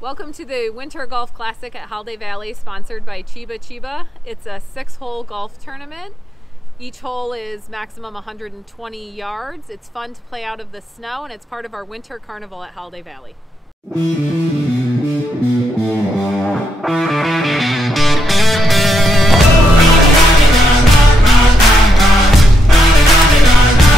Welcome to the Winter Golf Classic at Holiday Valley, sponsored by Chiba Chiba. It's a six hole golf tournament. Each hole is maximum 120 yards. It's fun to play out of the snow, and it's part of our Winter Carnival at Holiday Valley.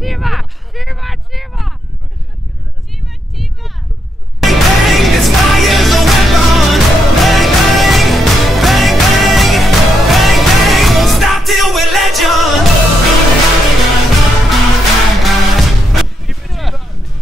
Shiva! Shiva! Shiva! Shiva! Shiva!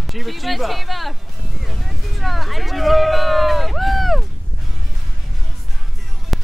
Chiba, Chiba.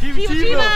Chiba, Chiba.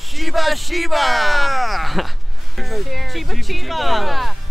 Chiba, Chiba. Chiba, Chiba.